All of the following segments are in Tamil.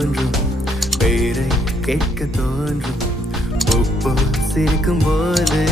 தோன்றும். பேரை கேட்க தோன்றும். உப்பு சிரிக்கும் போது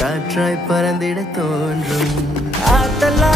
காற்றாய் பறந்திட தோன்றும். ஆத்தலா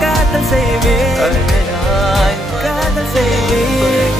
காதல் செய்வேன் காதல் செய்வேன்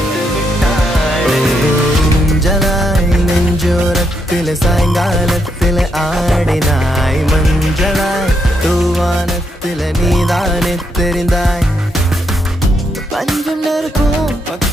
நெஞ்சோரத்தில் சாயங்காலத்தில் ஆடினாய். மஞ்சளாய் தூவானத்தில் நீதானே தெரிந்தாய்.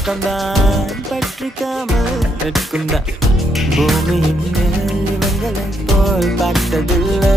பக்கம்தான் பற்றிக்காமல் நிற்கும் தான் பூமியின் மேல் இவங்களை போல் பார்த்ததில்லை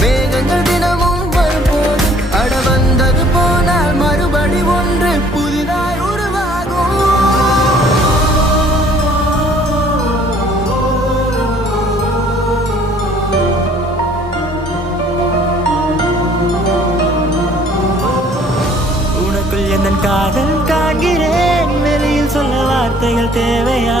காதல் காண்கிறேன் வெளியில் சொல்ல வார்த்தைகள் தேவையா?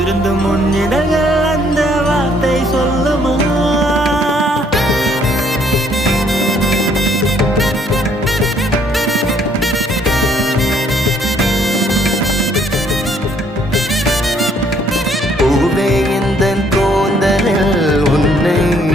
இருந்து முன்னிடங்கள் அந்த வார்த்தை சொல்லுமா?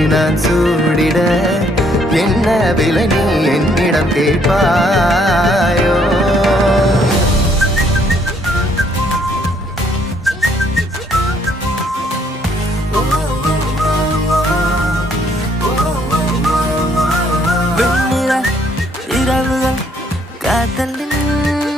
நான் சூடிட என்ன விலை நீ என்னிடம் கேட்பாயோ?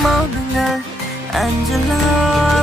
மௌனங்கள் அஞ்சலா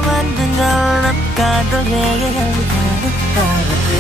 வந்துங்கள் நம் காதல் வேகைகள்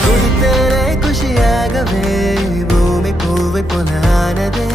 குடித்தேனே குஷியாகவே பூமி பூவை போலானதே.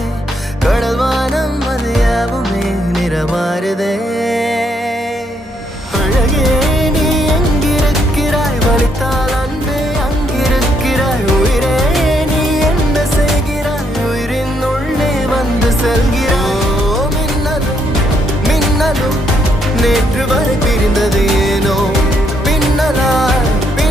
கடல் வானம் அது யாவுமே நிறமாறுதே. நேற்று வரை பிரிந்ததே.